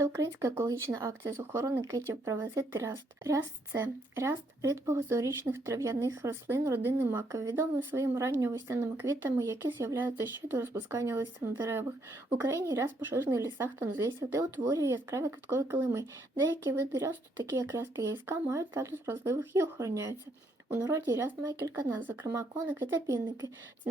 Всеукраїнська екологічна акція з охорони китів «Привезити ряст». Ряст – це ряст рід багаторічних трав'яних рослин родини мака, відомий своїми ранньовесняними квітами, які з'являються ще до розпускання листя на деревах. В Україні ряст поширений в лісах та низліссях, де утворює яскраві квіткові килими. Деякі види рясту, такі як ряст київська, мають статус вразливих і охороняються. У народі ряст має кілька назв, зокрема коники та півники. Ці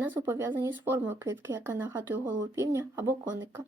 назви пов'язані з формою квітки, яка нагадує голову півня або коника.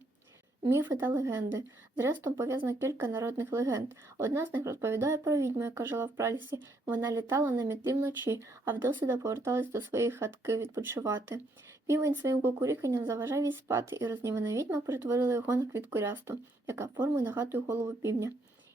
Міфи та легенди. З рестом пов'язано кілька народних легенд. Одна з них розповідає про відьму, яка жила в пральсі. Вона літала на мітлі вночі, а вдосвіта поверталась до своєї хатки відпочивати. Півень своїм кукуріканням заважав їй спати, і рознівана відьма перетворила його на квітку рясту, яка формою нагадує голову півня.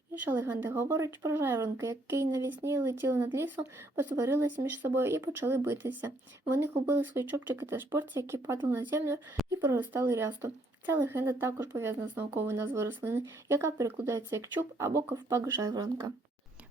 Інша легенда говорить про жайворонки, які навісні летіли над лісом, посварилися між собою і почали битися. Вони губили свої чопчики та шпорці, які падали на землю і проростали рясту. Ця легенда також пов'язана з науковою назвою рослини, яка перекладається як чуб або ковпак жайворонка.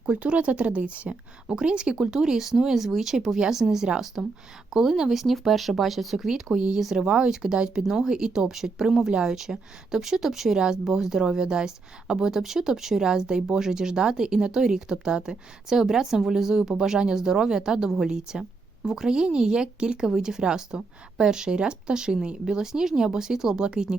Культура та традиція. В українській культурі існує звичай, пов'язаний з рястом. Коли навесні вперше бачать цю квітку, її зривають, кидають під ноги і топчуть, примовляючи «Топчу, топчу ряст, Бог здоров'я дасть» або «Топчу, топчу ряст, дай Боже діждати і на той рік топтати». Цей обряд символізує побажання здоров'я та довголіття. В Україні є кілька видів рясту. Перший ряст пташиний, білосніжні або світло-блакитні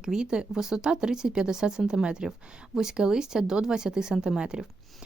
квіти, висота 30-50 см, вузьке листя до 20 см.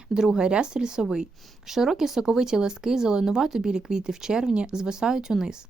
Другий ряст лісовий. Широкі соковиті листки, зеленувато білі квіти в червні звисають униз.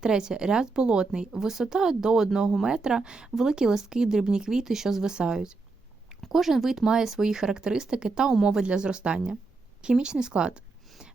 Третє ряст болотний. Висота до 1 метра, великі листки, дрібні квіти, що звисають. Кожен вид має свої характеристики та умови для зростання. Хімічний склад.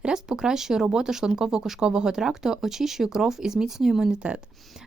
Ряст покращує роботу шлунково-кишкового тракту, очищує кров і зміцнює імунітет.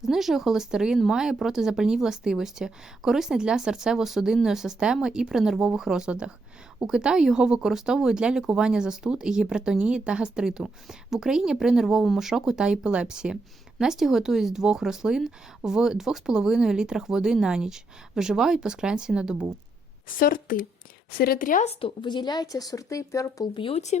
Знижує холестерин, має протизапальні властивості, корисний для серцево-судинної системи і при нервових розладах. У Китаї його використовують для лікування застуд, гіпертонії та гастриту. В Україні при нервовому шоку та епілепсії. Насті готують з двох рослин в 2,5 літрах води на ніч. Вживають по склянці на добу. Сорти. Серед рясту виділяються сорти Purple Beauty,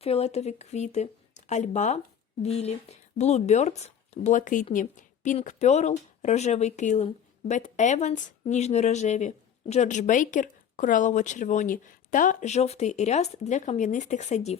фіолетові квіти, Альба, білі, Bluebirds, блакитні, Pink Pearl, рожевий килим, Beth Evans, ніжно-рожеві, George Baker, коралово-червоні та жовтий ряст для кам'янистих садів.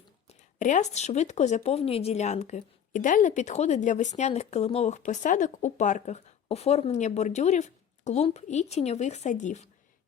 Ряст швидко заповнює ділянки. Ідеально підходить для весняних килимових посадок у парках, оформлення бордюрів, клумб і тіньових садів.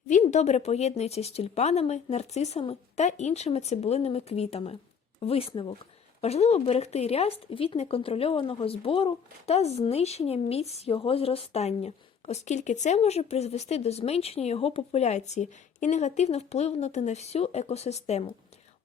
Він добре поєднується з тюльпанами, нарцисами та іншими цибулиними квітами. Висновок. Важливо берегти ряст від неконтрольованого збору та знищення місць його зростання, оскільки це може призвести до зменшення його популяції і негативно впливнути на всю екосистему.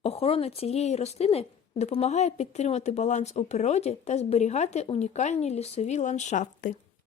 Охорона цієї рослини допомагає підтримати баланс у природі та зберігати унікальні лісові ландшафти.